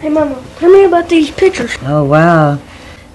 Hey, Mama, tell me about these pictures. Oh, wow.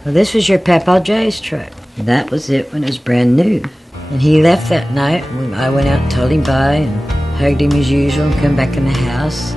Well, this was your Papa Jay's truck. That was it when it was brand new. And he left that night when I went out and told him bye and hugged him as usual and come back in the house.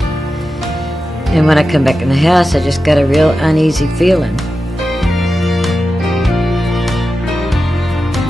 And when I come back in the house, I just got a real uneasy feeling.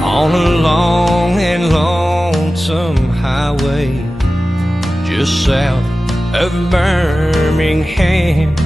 On a long and lonesome highway just south of Birmingham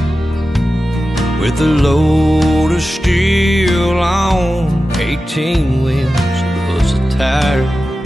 with a load of steel on 18 wheels was a tired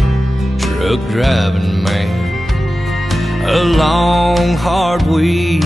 truck driving man. A long, hard week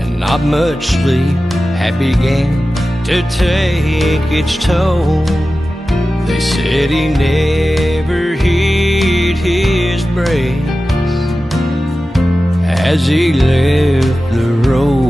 and not much sleep had began to take its toll. They said he never hit his brakes as he left the road.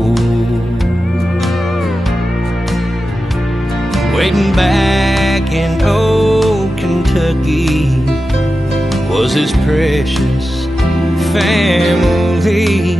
Waiting back in old Kentucky was his precious family.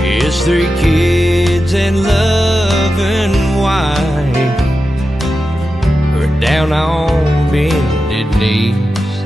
His three kids and loving wife were down on bended knees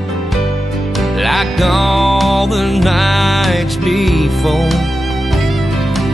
like all the nights before.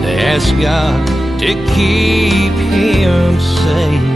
They asked God to keep him safe.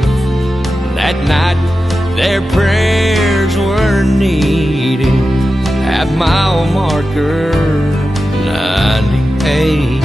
That night, their prayers were needed at mile marker 98.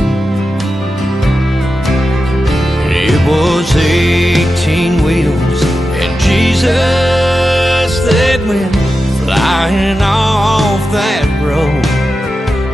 It was 18 wheels and Jesus that went flying off that road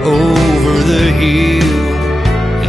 over the hill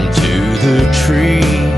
into the trees.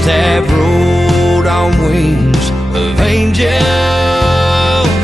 Must have rode on wings of angels,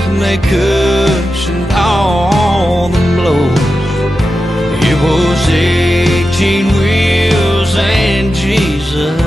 and they cushioned all the blows. It was 18 wheels and Jesus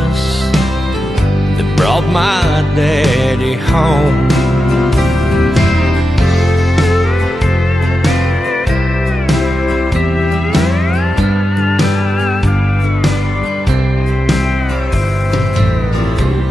that brought my daddy home.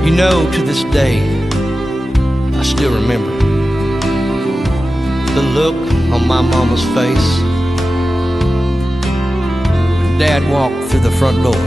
You know, to this day, I still remember the look on my mama's face. Dad walked through the front door,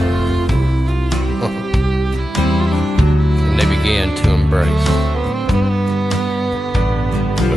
and they began to embrace.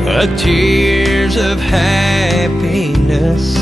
The tears of happiness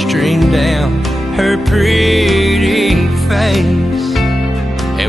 streamed down her pretty face.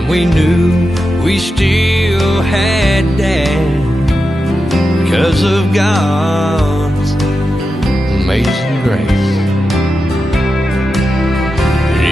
We knew we still had Dad because of God's amazing grace.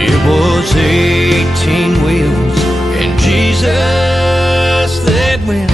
It was 18 wheels and Jesus that went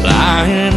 flying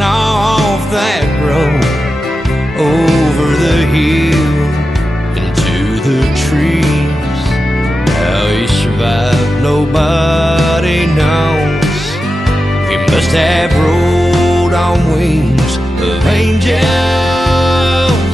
Have rode on wings of angels,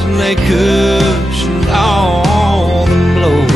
and they cushioned all the blows.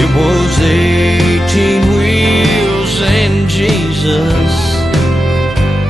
It was 18 wheels and Jesus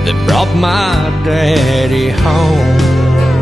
that brought my daddy home.